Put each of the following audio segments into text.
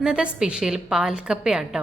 ഇന്നത്തെ സ്പെഷ്യൽ പാൽക്കപ്പയാട്ടോ.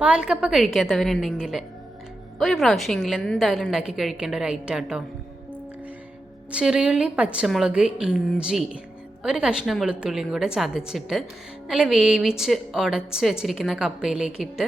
പാൽക്കപ്പ കഴിക്കാത്തവരുണ്ടെങ്കിൽ ഒരു പ്രാവശ്യമെങ്കിലും എന്തായാലും ഉണ്ടാക്കി കഴിക്കേണ്ട ഒരു ഐറ്റം ആട്ടോ ചെറിയുള്ളി പച്ചമുളക് ഇഞ്ചി ഒരു കഷ്ണം വെളുത്തുള്ളിയും കൂടെ ചതച്ചിട്ട് നല്ല വേവിച്ച് ഉടച്ച് വെച്ചിരിക്കുന്ന കപ്പയിലേക്കിട്ട്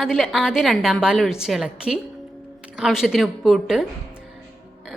അതിൽ ആദ്യം രണ്ടാം പാൽ ഒഴിച്ച് ഇളക്കി ആവശ്യത്തിന് ഉപ്പിട്ട്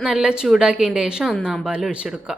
നല്ല ചൂടാക്കിയതിന്റെ ശേഷം ഒന്നാം പാൽ ഒഴിച്ചെടുക്കുക.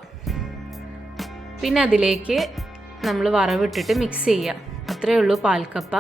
പിന്നെ അതിലേക്ക് നമ്മൾ വറവിട്ടിട്ട് മിക്സ് ചെയ്യാം അത്രയേ ഉള്ളൂ പാൽക്കപ്പ.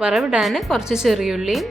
വറവിടാൻ കുറച്ച് ചെറിയുള്ളിയും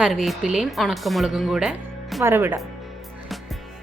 കറിവേപ്പിലയും ഉണക്കമുളകും കൂടെ വറവിടാം.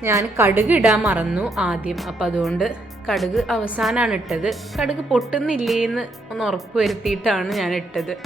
ഞാൻ കടുക് ഇടാൻ മറന്നു ആദ്യം. അപ്പം അതുകൊണ്ട് കടുക് അവസാനമാണ് ഇട്ടത്. കടുക് പൊട്ടുന്നില്ലേന്ന് ഒന്ന് ഉറപ്പ് വരുത്തിയിട്ടാണ് ഞാൻ ഇട്ടത്.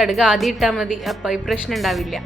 കടുക് ആദ്യം ഇട്ടാൽ മതി. അപ്പം ഈ പ്രശ്നം ഉണ്ടാവില്ല.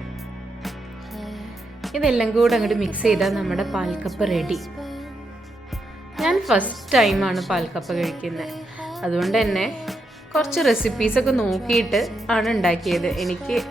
ഇതെല്ലാം കൂടെ അങ്ങോട്ട് മിക്സ് ചെയ്താൽ നമ്മുടെ പാൽക്കപ്പ് റെഡി ഞാൻ ഫസ്റ്റ് ടൈമാണ് പാൽക്കപ്പ കഴിക്കുന്നത് അതുകൊണ്ട് തന്നെ കുറച്ച് റെസിപ്പീസൊക്കെ നോക്കിയിട്ട് ആണ് ഉണ്ടാക്കിയത്. എനിക്ക്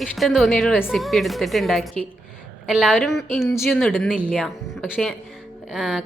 ഇഷ്ടം തോന്നിയൊരു റെസിപ്പി എടുത്തിട്ട് ഉണ്ടാക്കി. എല്ലാവരും ഇഞ്ചിയൊന്നും ഇടുന്നില്ല. പക്ഷേ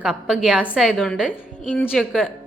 കപ്പ ഗ്യാസ് ആയതുകൊണ്ട് ഇഞ്ചിയൊക്കെ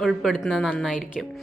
ഉൾപ്പെടുത്തുന്നത് നന്നായിരിക്കും.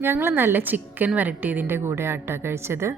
ഞങ്ങൾ നല്ല ചിക്കൻ വരട്ടിയതിന്റെ കൂടെ ആട്ട കഴിച്ചത്.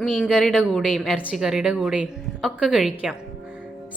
മീൻകറിയുടെ കൂടെയും ഇറച്ചിക്കറിയുടെ കൂടെയും ഒക്കെ കഴിക്കാം.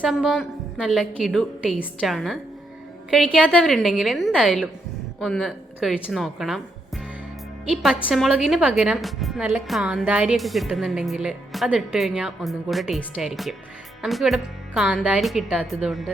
സംഭവം നല്ല കിടു ടേസ്റ്റാണ്. കഴിക്കാത്തവരുണ്ടെങ്കിൽ എന്തായാലും ഒന്ന് കഴിച്ച് നോക്കണം. ഈ പച്ചമുളകിന് പകരം നല്ല കാന്താരിയൊക്കെ കിട്ടുന്നുണ്ടെങ്കിൽ അതിട്ട് കഴിഞ്ഞാൽ ഒന്നും കൂടെ ടേസ്റ്റ് ആയിരിക്കും. നമുക്കിവിടെ കാന്താരി കിട്ടാത്തതുകൊണ്ട്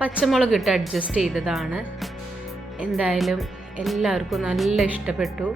പച്ചമുളക് ഇട്ട് അഡ്ജസ്റ്റ് ചെയ്തതാണ്. എന്തായാലും എല്ലാവർക്കും നല്ല ഇഷ്ടപ്പെട്ടു.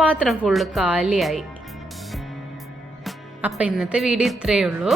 പാത്രം ഫുള്ള് കാലിയായി. അപ്പം ഇന്നത്തെ വീഡിയോ ഇത്രയേ ഉള്ളൂ.